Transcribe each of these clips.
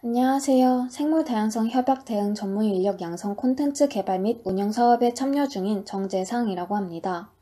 안녕하세요. 생물 다양성 협약 대응 전문 인력 양성 콘텐츠 개발 및 운영 사업에 참여 중인 정재상이라고 합니다.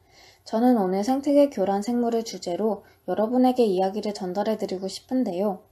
저는 오늘 생태계 교란 생물을 주제로 여러분에게 이야기를 전달해 드리고 싶은데요.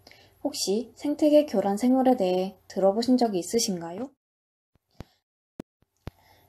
혹시 생태계 교란 생물에 대해 들어보신 적이 있으신가요?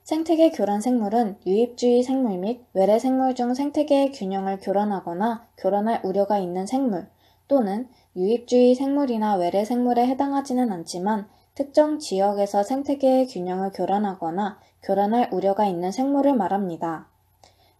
생태계 교란 생물은 유입주의 생물 및 외래 생물 중 생태계의 균형을 교란하거나 교란할 우려가 있는 생물 또는 유입주의 생물이나 외래 생물에 해당하지는 않지만 특정 지역에서 생태계의 균형을 교란하거나 교란할 우려가 있는 생물을 말합니다.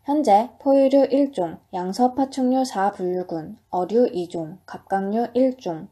현재 포유류 1종, 양서파충류 4분류군, 어류 2종, 갑각류 1종,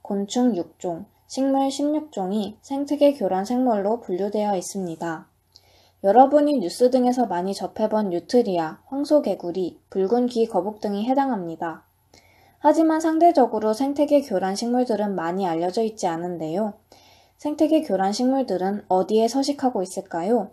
곤충 6종, 식물 16종이 생태계 교란 생물로 분류되어 있습니다. 여러분이 뉴스 등에서 많이 접해본 뉴트리아, 황소개구리, 붉은 귀 거북 등이 해당합니다. 하지만 상대적으로 생태계 교란 식물들은 많이 알려져 있지 않은데요. 생태계 교란 식물들은 어디에 서식하고 있을까요?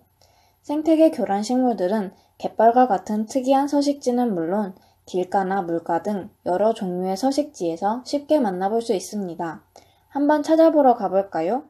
생태계 교란 식물들은 갯벌과 같은 특이한 서식지는 물론 길가나 물가 등 여러 종류의 서식지에서 쉽게 만나볼 수 있습니다. 한번 찾아보러 가볼까요?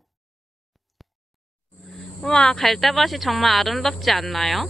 우와, 갈대밭이 정말 아름답지 않나요?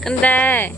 근데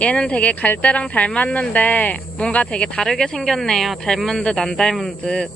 얘는 되게 갈대랑 닮았는데 뭔가 되게 다르게 생겼네요. 닮은 듯 안 닮은 듯.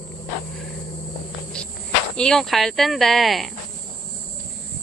이건 갈대인데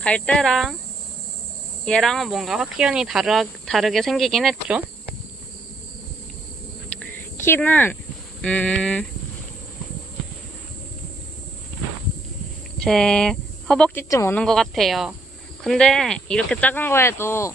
갈대랑 얘랑은 뭔가 확연히 다르, 다르게 생기긴 했죠. 키는 음, 제 허벅지쯤 오는 것 같아요. 근데 이렇게 작은 거에도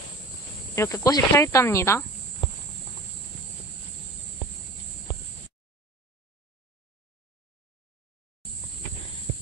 이렇게 꽃이 펴 있답니다.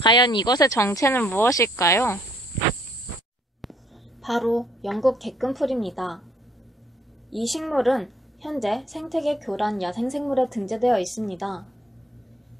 과연 이것의 정체는 무엇일까요? 바로 영국 개끈풀입니다. 이 식물은 현재 생태계 교란 야생생물에 등재되어 있습니다.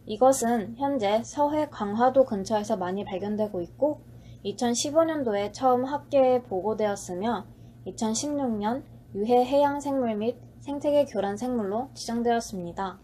이것은 현재 서해 강화도 근처에서 많이 발견되고 있고 2015년도에 처음 학계에 보고되었으며 2016년 유해 해양 생물 및 생태계 교란 생물로 지정되었습니다.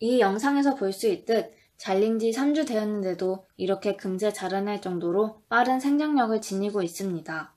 이 영상에서 볼 수 있듯 잘린 지 3주 되었는데도 이렇게 금세 자라날 정도로 빠른 생장력을 지니고 있습니다.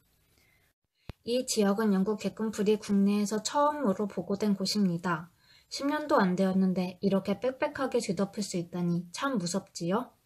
이 지역은 영국 개꿈풀이 국내에서 처음으로 보고된 곳입니다. 10년도 안 되었는데 이렇게 빽빽하게 뒤덮을 수 있다니 참 무섭지요?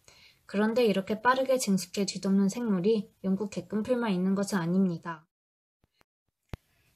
그런데 이렇게 빠르게 증식해 뒤덮는 생물이 영국 개꿈풀만 있는 것은 아닙니다.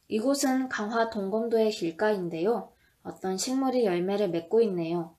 이곳은 강화 동검도의 길가인데요. 어떤 식물이 열매를 맺고 있네요.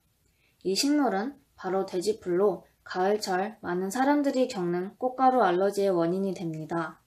이 식물은 바로 돼지풀로 가을철 많은 사람들이 겪는 꽃가루 알러지의 원인이 됩니다.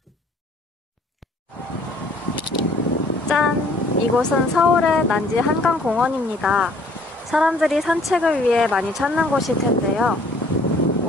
짠! 이곳은 서울의 난지 한강공원입니다. 사람들이 산책을 위해 많이 찾는 곳일 텐데요.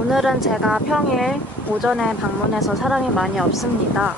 오늘은 제가 평일 오전에 방문해서 사람이 많이 없습니다.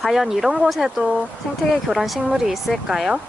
과연 이런 곳에도 생태계 교란 식물이 있을까요?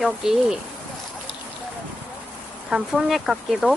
여기 단풍잎 같기도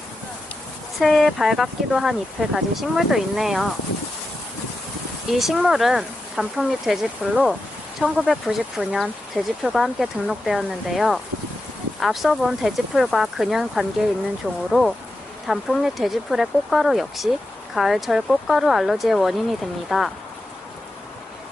새의 발 같기도 한 잎을 가진 식물도 있네요. 이 식물은 단풍잎 돼지풀로 1999년 돼지풀과 함께 등록되었는데요. 앞서 본 돼지풀과 근연 관계에 있는 종으로 단풍잎 돼지풀의 꽃가루 역시 가을철 꽃가루 알러지의 원인이 됩니다.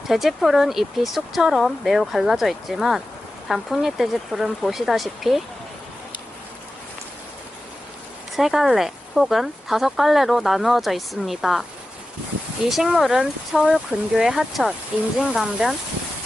돼지풀은 잎이 쑥처럼 매우 갈라져 있지만 단풍잎 돼지풀은 보시다시피 세 갈래 혹은 다섯 갈래로 나누어져 있습니다. 이 식물은 서울 근교의 하천, 인진강변,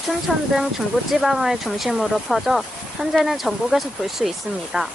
춘천 등 중부지방을 중심으로 퍼져 현재는 전국에서 볼 수 있습니다.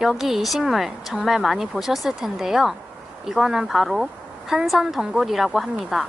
여기 이 식물 정말 많이 보셨을 텐데요. 이거는 바로 한삼덩굴이라고 합니다.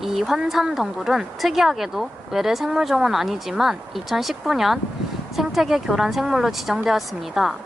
이 환삼덩굴은 특이하게도 외래 생물종은 아니지만 2019년 생태계 교란 생물로 지정되었습니다.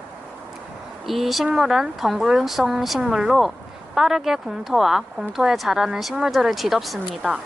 이 식물은 덩굴성 식물로 빠르게 공터와 공터에 자라는 식물들을 뒤덮습니다.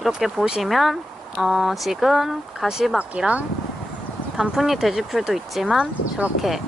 이렇게 보시면 어, 지금 가시박이랑 단풍잎 돼지풀도 있지만 저렇게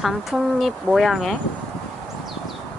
단풍잎 모양의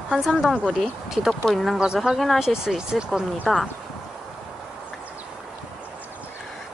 환삼덩굴이 뒤덮고 있는 것을 확인하실 수 있을 겁니다.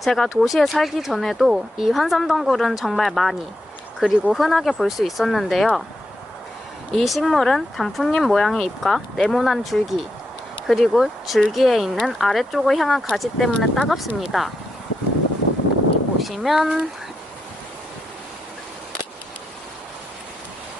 제가 도시에 살기 전에도 이 환삼덩굴은 정말 많이 그리고 흔하게 볼 수 있었는데요. 이 식물은 단풍잎 모양의 잎과 네모난 줄기 그리고 줄기에 있는 아래쪽을 향한 가지 때문에 따갑습니다. 이 보시면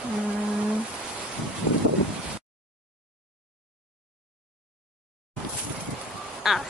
음, 아.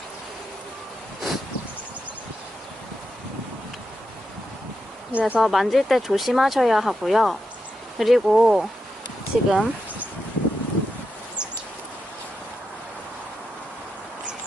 그래서 만질 때 조심하셔야 하고요. 그리고 지금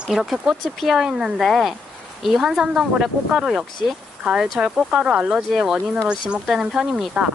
이렇게 꽃이 피어 있는데 이 환삼덩굴의 꽃가루 역시 가을철 꽃가루 알러지의 원인으로 지목되는 편입니다.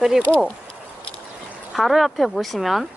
그리고 바로 옆에 보시면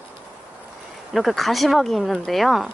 이렇게 가시박이 있는데요.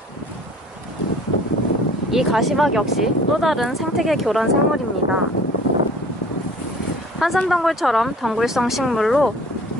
이 가시박 역시 또 다른 생태계 교란 생물입니다. 환삼덩굴처럼 덩굴성 식물로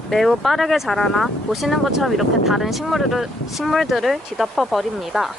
매우 빠르게 자라나 보시는 것처럼 이렇게 다른 식물들을, 식물들을 뒤덮어 버립니다.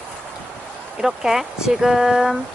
이렇게 지금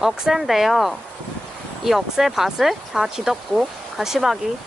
억새인데요. 이 억새 밭을 다 뒤덮고 가시박이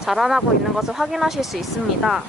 자라나고 있는 것을 확인하실 수 있습니다.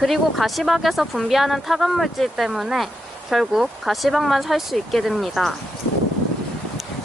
그리고 가시박에서 분비하는 타간물질 때문에 결국 가시박만 살 수 있게 됩니다.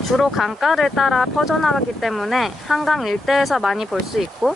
주로 강가를 따라 퍼져나가기 때문에 한강 일대에서 많이 볼 수 있고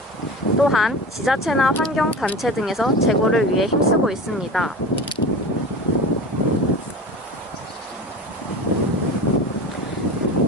또한 지자체나 환경단체 등에서 재고를 위해 힘쓰고 있습니다.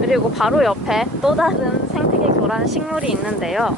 그리고 바로 옆에 또 다른 생태계 교란 식물이 있는데요.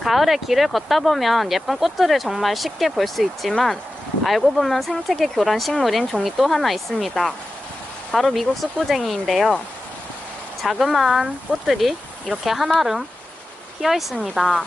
가을에 길을 걷다 보면 예쁜 꽃들을 정말 쉽게 볼 수 있지만 알고 보면 생태계 교란 식물인 종이 또 하나 있습니다. 바로 미국 쑥부쟁이인데요. 자그마한 꽃들이 이렇게 한아름 피어 있습니다.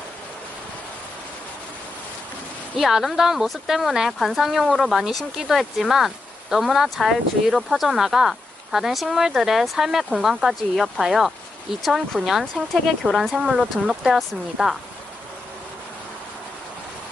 이 아름다운 모습 때문에 관상용으로 많이 심기도 했지만 너무나 잘 주위로 퍼져나가 다른 식물들의 삶의 공간까지 위협하여 2009년 생태계 교란 생물로 등록되었습니다.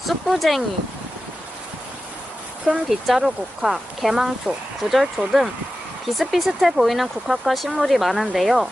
쑥부쟁이, 큰 빗자루 국화, 개망초, 구절초 등 비슷비슷해 보이는 국화과 식물이 많은데요.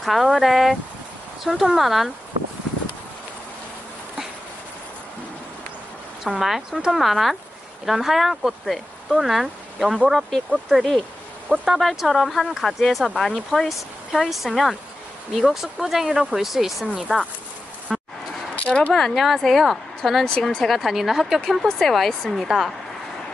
가을에 손톱만한 정말 손톱만한 이런 하얀 꽃들 또는 연보랏빛 꽃들이 꽃다발처럼 한 가지에서 많이 펴, 있, 펴 있으면 미국 쑥부쟁이로 볼 수 있습니다. 여러분 안녕하세요. 저는 지금 제가 다니는 학교 캠퍼스에 와 있습니다.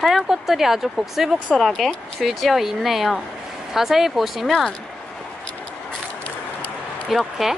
하얀 꽃들이 아주 복슬복슬하게 줄지어 있네요. 자세히 보시면 이렇게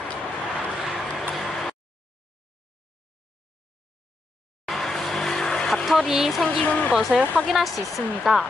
밭털이 생긴 것을 확인할 수 있습니다.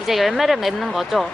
이제 열매를 맺는 거죠.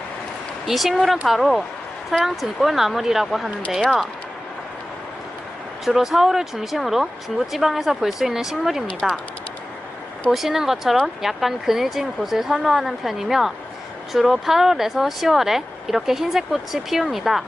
이 식물은 바로 서양 등골나물이라고 하는데요. 주로 서울을 중심으로 중부지방에서 볼 수 있는 식물입니다. 보시는 것처럼 약간 그늘진 곳을 선호하는 편이며 주로 8월에서 10월에 이렇게 흰색 꽃이 피웁니다.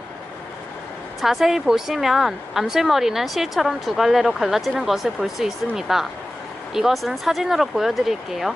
자세히 보시면 암술머리는 실처럼 두 갈래로 갈라지는 것을 볼 수 있습니다. 이것은 사진으로 보여드릴게요.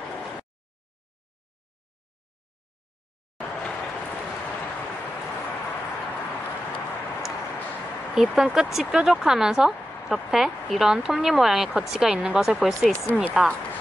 잎은 끝이 뾰족하면서 옆에 이런 톱니 모양의 거치가 있는 것을 볼 수 있습니다.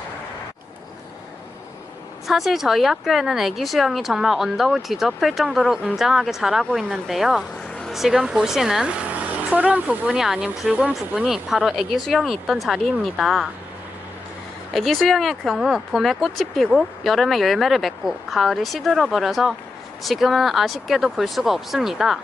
사실 저희 학교에는 애기 수영이 정말 언덕을 뒤덮을 정도로 웅장하게 자라고 있는데요. 지금 보시는 푸른 부분이 아닌 붉은 부분이 바로 애기 수영이 있던 자리입니다. 애기 수영의 경우 봄에 꽃이 피고 여름에 열매를 맺고 가을에 시들어 버려서 지금은 아쉽게도 볼 수가 없습니다.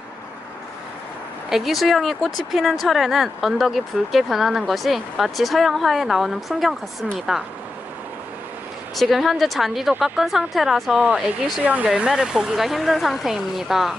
애기 수영이 꽃이 피는 철에는 언덕이 붉게 변하는 것이 마치 서양화에 나오는 풍경 같습니다. 지금 현재 잔디도 깎은 상태라서 애기 수영 열매를 보기가 힘든 상태입니다.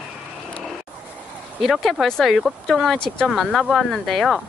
이렇게 벌써 일곱 종을 직접 만나보았는데요.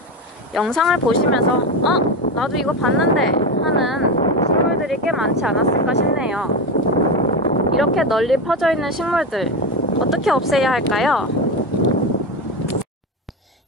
영상을 보시면서 어? 나도 이거 봤는데 하는 식물들이 꽤 많지 않았을까 싶네요. 이렇게 널리 퍼져 있는 식물들 어떻게 없애야 할까요?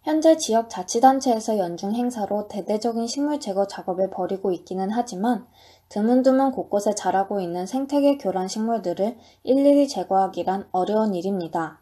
현재 지역 자치단체에서 연중 행사로 대대적인 식물 제거 작업을 벌이고 있기는 하지만 드문드문 곳곳에 자라고 있는 생태계 교란 식물들을 일일이 제거하기란 어려운 일입니다.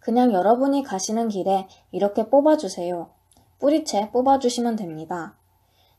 그냥 여러분이 가시는 길에 이렇게 뽑아주세요. 뿌리채 뽑아주시면 됩니다.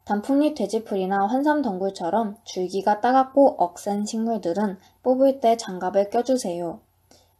단풍잎 돼지풀이나 환삼 덩굴처럼 줄기가 따갑고 억센 식물들은 뽑을 때 장갑을 껴주세요.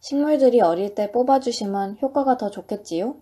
식물들이 어릴 때 뽑아주시면 효과가 더 좋겠지요?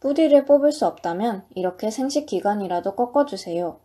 뿌리를 뽑을 수 없다면 이렇게 생식 기간이라도 꺾어주세요.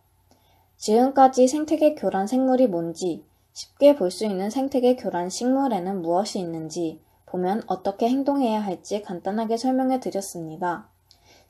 지금까지 생태계 교란 생물이 뭔지, 쉽게 볼 수 있는 생태계 교란 식물에는 무엇이 있는지, 보면 어떻게 행동해야 할지 간단하게 설명해 드렸습니다.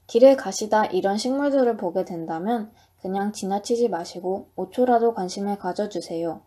길을 가시다 이런 식물들을 보게 된다면 그냥 지나치지 마시고 5초라도 관심을 가져주세요.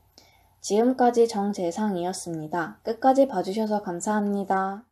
지금까지 정재상이었습니다. 끝까지 봐주셔서 감사합니다.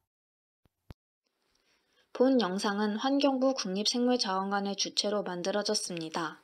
본 영상은 환경부 국립생물자원관의 주최로 만들어졌습니다.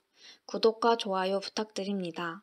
구독과 좋아요 부탁드립니다.